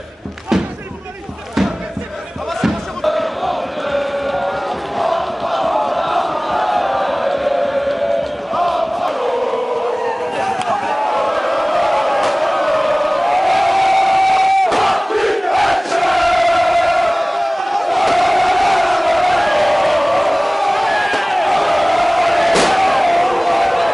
Good.